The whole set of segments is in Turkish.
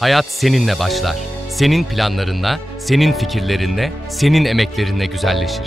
Hayat seninle başlar. Senin planlarınla, senin fikirlerinle, senin emeklerinle güzelleşir.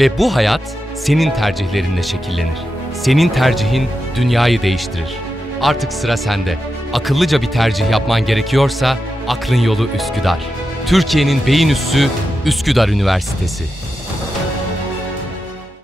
Ve bu hayat senin tercihlerinle şekillenir. Senin tercihin dünyayı değiştirir. Artık sıra sende. Akıllıca bir tercih yapman gerekiyorsa aklın yolu Üsküdar. Türkiye'nin beyin üssü Üsküdar Üniversitesi.